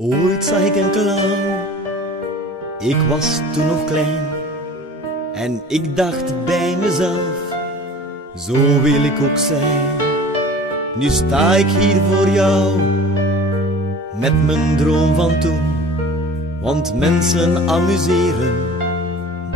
ooit zag ik een clown. Ik was toen nog klein en ik dacht bij mezelf, zo wil ik ook zijn. Nu sta ik hier voor jou, met mijn droom van toen. Want mensen amuseren,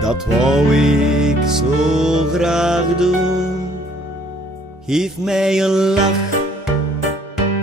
dat wou ik zo graag doen. Geef mij een lach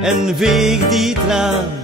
en veeg die traan.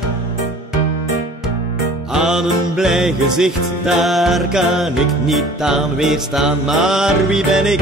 Blij gezicht, daar kan ik niet aan weerstaan. Maar wie ben ik?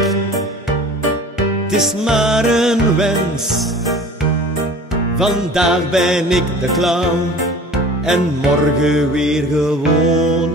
Het is maar een wens. Vandaag ben ik de clown en morgen weer gewoon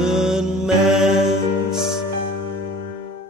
mens.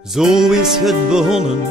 Zo is het begonnen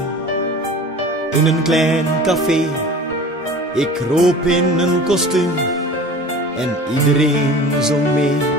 in een klein café. Ik kroop in een kostuum en iedereen zong mee.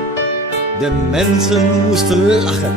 De mensen moesten lachen,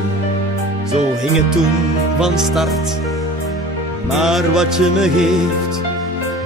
zo ging het toen van start. Maar wat je me geeft,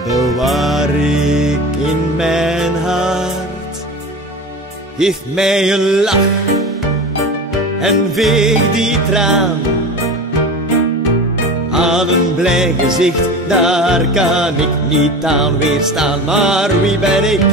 bewaar ik in mijn hart. Geef mij een lach en veeg die traan. Aan een blij gezicht, daar kan ik niet aan weerstaan. Maar wie ben ik?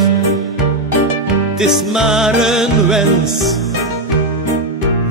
Het is maar een wens.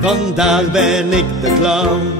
Vandaag ben ik de clown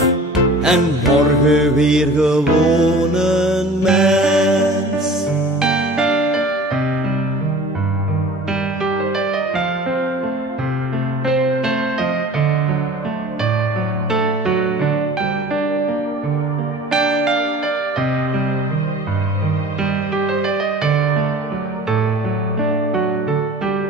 en morgen weer gewoon een.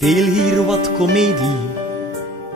Speel hier wat komedie,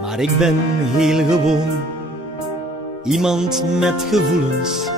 maar ik ben heel gewoon. Iemand met gevoelens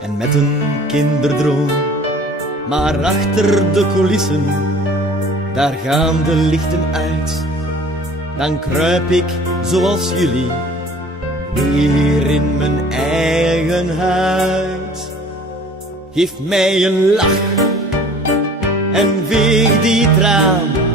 en met een kinderdroom. Maar achter de coulissen, daar gaan de lichten uit. Dan kruip ik zoals jullie weer in mijn eigen huid. Geef mij een lach en veeg die traan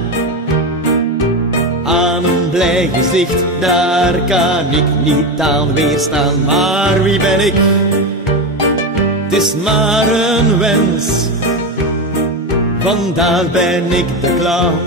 blij gezicht, daar kan ik niet aan weerstaan. Maar wie ben ik? Het is maar een wens. Vandaag ben ik de clown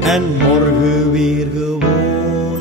en morgen weer gewoon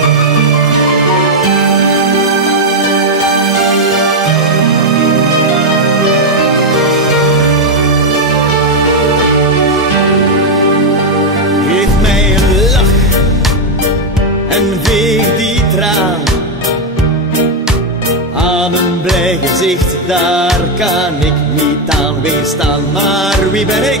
Aan een blij gezicht, daar kan ik niet aan weerstaan. Maar wie ben ik?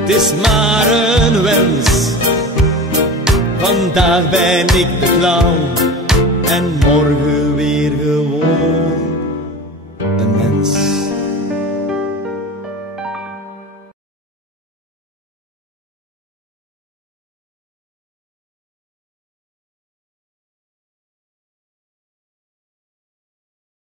Het is maar een wens. Vandaag ben ik de clown en morgen weer gewoon een mens.